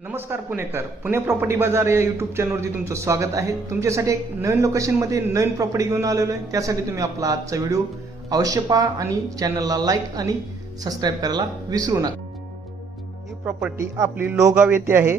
नमस्कार पुणेकर. पुणे प्रॉपर्टी बाजार या युट्यूब चॅनलवरती तुमचं स्वागत आहे. तुमच्यासाठी एक नवीन लोकेशनमध्ये नवीन प्रॉपर्टी घेऊन आलेलो आहे. त्यासाठी तुम्ही आपला आजचा व्हिडिओ अवश्य पहा आणि चॅनलला लाईक आणि सबस्क्राईब करायला विसरू नका. ही प्रॉपर्टी आपली लोगाव येथे आहे.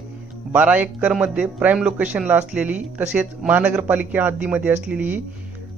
बारा एकरमध्ये प्राईम लोकेशनला असलेली तसेच महानगरपालिका हद्दीमध्ये असलेली ही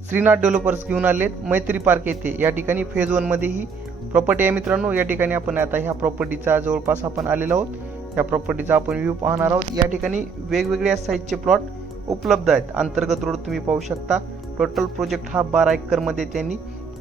श्रीनाथ डेव्हलपर्स घेऊन आलेत. मैत्री पार्क येथे. या ठिकाणी फेज वनमध्ये ही प्रॉपर्टी आहे मित्रांनो. या ठिकाणी आपण आता ह्या प्रॉपर्टीचा जवळपास आपण आलेलो आहोत. या प्रॉपर्टीचा आपण व्ह्यू पाहणार आहोत. या ठिकाणी वेगवेगळ्या साईजचे प्लॉट उपलब्ध आहेत. अंतर्गत रोड तुम्ही पाहू शकता. टोटल प्रोजेक्ट हा बारा एकरमध्ये त्यांनी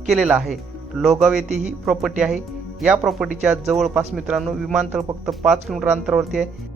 केलेला आहे. लोगाव येथे ही प्रॉपर्टी आहे. या प्रॉपर्टीच्या जवळपास मित्रांनो विमानतळ फक्त पाच किलोमीटर अंतरावरती आहे.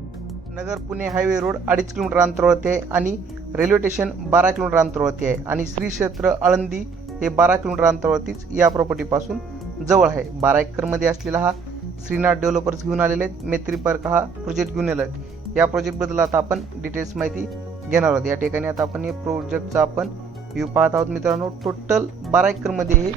नगर पुणे हायवे रोड अडीच किलोमीटर अंतरावरती आहे आणि रेल्वे स्टेशन बारा किलोमीटर अंतरावरती आहे. आणि श्री क्षेत्र आळंदी हे बारा किलोमीटर अंतरावरतीच या प्रॉपर्टीपासून जवळ आहे. बारा एकरमध्ये असलेला हा श्रीनाथ डेव्हलपर्स घेऊन आलेले आहेत. मैत्री पार्क हा प्रोजेक्ट घेऊन आलेला आहे. या प्रोजेक्टबद्दल आता आपण डिटेल्स माहिती घेणार आहोत. या ठिकाणी आता आपण या प्रोजेक्टचा आपण व्ह्यू पाहत आहोत मित्रांनो. टोटल बारा एकरमध्ये हे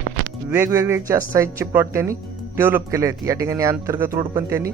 वेगवेगळ्याच्या साईजचे प्लॉट त्यांनी डेव्हलप केले आहेत. या ठिकाणी अंतर्गत रोड पण त्यांनी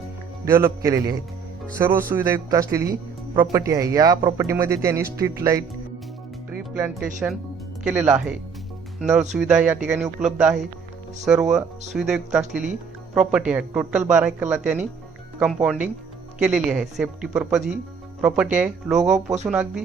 डेव्हलप केलेली आहेत. सर्व सुविधायुक्त असलेली ही प्रॉपर्टी आहे. या प्रॉपर्टीमध्ये त्यांनी स्ट्रीट लाइट ट्री प्लांटेशन केलेलं आहे. नळ सुविधा या ठिकाणी उपलब्ध आहे. सर्व सुविधायुक्त असलेली प्रॉपर्टी आहे. टोटल बारा एकरला त्यांनी कंपाऊंडिंग केलेली आहे. सेफ्टी पर्पज ही प्रॉपर्टी आहे. लोगावपासून अगदी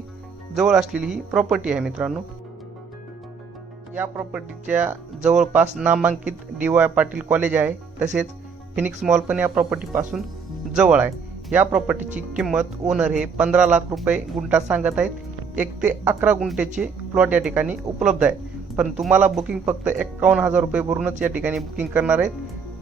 जवळ असलेली ही प्रॉपर्टी आहे मित्रांनो. या प्रॉपर्टीच्या जवळपास नामांकित डी वाय पाटील कॉलेज आहे. तसेच फिनिक्स मॉल पण या प्रॉपर्टीपासून जवळ आहे. या प्रॉपर्टीची किंमत ओनर हे पंधरा लाख रुपये गुंठा सांगत आहेत. एक ते अकरा गुंठेचे प्लॉट या ठिकाणी उपलब्ध आहे. पण तुम्हाला बुकिंग फक्त एक्कावन्न हजार रुपये भरूनच या ठिकाणी बुकिंग करणार आहेत.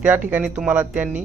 त्या ठिकाणी तुम्हाला त्यांनी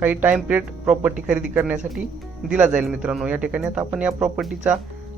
काही टाईम पिरियड प्रॉपर्टी खरेदी करण्यासाठी दिला जाईल मित्रांनो. या ठिकाणी आता आपण या प्रॉपर्टीचा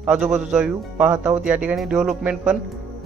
आजूबाजूचा व्ह्यू पाहत आहोत. या ठिकाणी डेव्हलपमेंट पण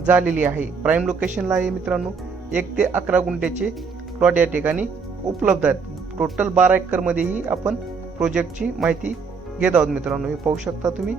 झालेली आहे. प्राईम लोकेशनला आहे मित्रांनो. एक ते अकरा गुंठ्याचे प्लॉट या ठिकाणी उपलब्ध आहेत. टोटल बारा एकरमध्येही आपण प्रोजेक्टची माहिती घेत आहोत मित्रांनो. हे पाहू शकता तुम्ही.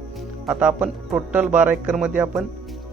आता आपण टोटल बारा एकरमध्ये आपण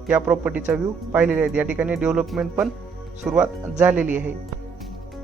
या प्रॉपर्टीचा व्ह्यू पाहिलेले आहेत या ठिकाणी डेव्हलपमेंट पण सुरुवात झालेली आहे.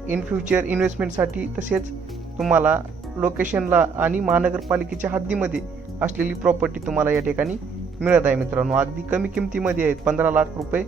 इन फ्युचर इन्व्हेस्टमेंटसाठी तसेच तुम्हाला लोकेशनला आणि महानगरपालिकेच्या हद्दीमध्ये असलेली प्रॉपर्टी तुम्हाला या ठिकाणी मिळत आहे मित्रांनो. अगदी कमी किमतीमध्ये आहेत. पंधरा लाख रुपये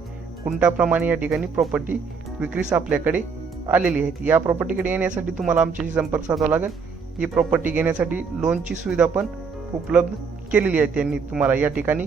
गुंठाप्रमाणे या ठिकाणी प्रॉपर्टी विक्रीस आपल्याकडे आलेली आहेत. या प्रॉपर्टीकडे येण्यासाठी तुम्हाला आमच्याशी संपर्क साधावा लागेल. ही प्रॉपर्टी घेण्यासाठी लोनची सुविधा पण उपलब्ध केलेली आहे. त्यांनी तुम्हाला या ठिकाणी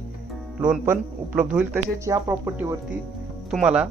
लोन पण उपलब्ध होईल. तसेच या प्रॉपर्टीवरती तुम्हाला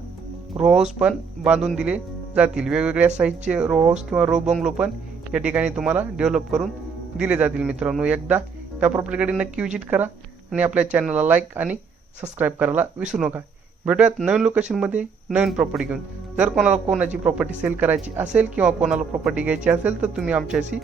रो हाऊस पण बांधून दिले. जातील. वेगवेगळ्या साईजचे रो हाऊस किंवा रो बंगलो पण या ठिकाणी तुम्हाला डेव्हलप करून दिले जातील मित्रांनो. एकदा त्या प्रॉपर्टीकडे नक्की विजिट करा आणि आपल्या चॅनलला लाईक आणि सबस्क्राईब करायला विसरू नका. भेटूयात नवीन लोकेशनमध्ये नवीन प्रॉपर्टी घेऊन. जर कोणाला कोणाची प्रॉपर्टी सेल करायची असेल किंवा कोणाला प्रॉपर्टी घ्यायची असेल तर तुम्ही आमच्याशी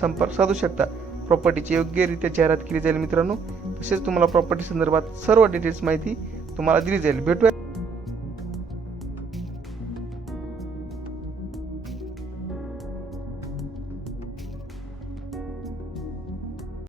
संपर्क साधू शकता. प्रॉपर्टीची योग्यरित्या जाहिरात केली जाईल मित्रांनो. तसेच तुम्हाला प्रॉपर्टी संदर्भात सर्व डिटेल्स माहिती तुम्हाला दिली जाईल. भेटूया